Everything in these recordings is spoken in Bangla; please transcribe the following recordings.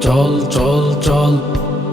চল চল চল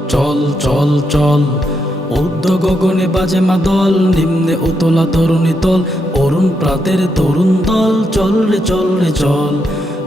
চল চল চল। উদ্ধ গগনে বাজে মাদল নিম্নে উতলা তরুণী তল, অরুণ প্রাতের তরুণ দল। চল রে চল রে, চল।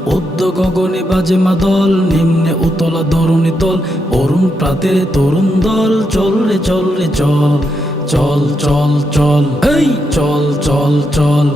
উদ্ধ গগনে বাজে মাদল নিম্নে উতলা তরুণী তল, অরুণ প্রাতের তরুণ দল। চল রে চল রে, চল। চল চল চল। এই, চল চল চল।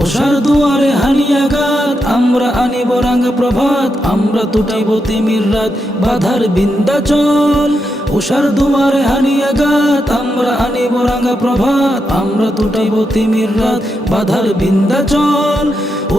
ওষার দুয়ারে হানিয়াঘাত আমরা আনিব রাঙ্গা প্রভাত, আমরা তুটাইব তিমির রাত, বাধার বিন্দা চল উষার দুয়ারে হানিয়াঘাত আমরা আনিব রাঙ্গা প্রভাত, আমরা তুটাইব তিমির রাত, বাধার বিন্দা চল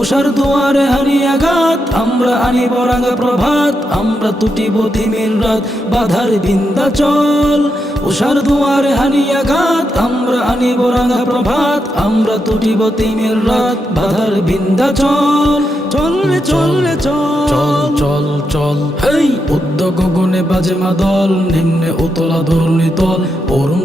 উষার দুয়ারে হানিয়াঘাত আমরা আনিব রাঙ্গা প্রভাত, আমরা তুটিব তিমির রাত, বাধার বিন্দা চল উষার দুয়ারে হানিয়াঘাত আমরা আনিব রাঙ্গা প্রভাত আমরা তুটিব তিমির রাত বাধার বিন্দা চল চল রে চল রে চল। চল চল চল। হেই উদ্যোগ গগনে বাজে মাদল নিম্নে উতলা ধরণী তল অরুণ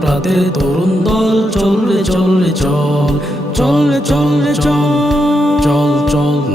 প্রাতে তরুণ দল। চল রে চল রে চল। চল রে চল রে চল।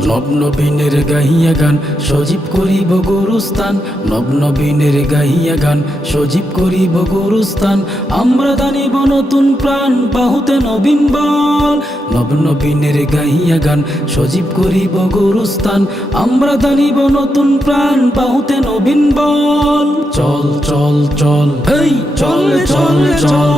নব নবীনের গাহিয়া গান, সজীব করিব গুরুস্থান। নব নবীনের গাহিয়া গান, সজীব করিব গুরুস্থান। আমরা দানিব নতুন প্রাণ, বাহুতে নবীন বল। নব নবীনের গাহিয়া গান, সজীব করিব গুরুস্থান। আমরা দানিব নতুন প্রাণ, বাহুতে নবীন বল। চল চল চল এই চল চল চল।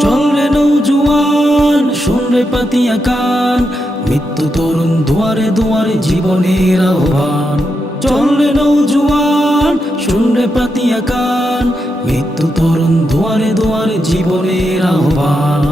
চল রে নৌজুয়ান, শুন রে পাতিয়া কান। মৃত্যু তরুণ দুয়ারে দুয়ারে জীবনের আহ্বান। চল রে নৌজুয়ান শুন রে পাতিয়া কান মৃত্যু তরুণ দুয়ারে দুয়ারে জীবনের আহ্বান।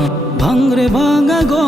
ভাঙরে ভাঙা গো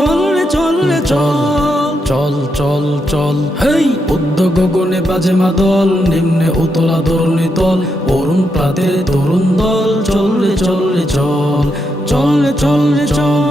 চল রে চল চল চল চল চল। হেই উদ্যোগ গগনে বাজে মাদল নিম্নে উতলা ধরণী তল। অরুণ প্রাতের তরুণ দল চল রে চল রে চল। চল রে চল রে চল।